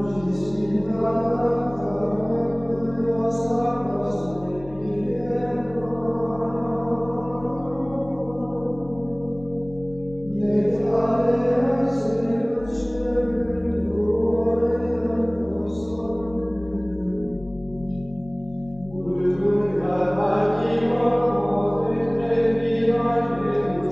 Hoje se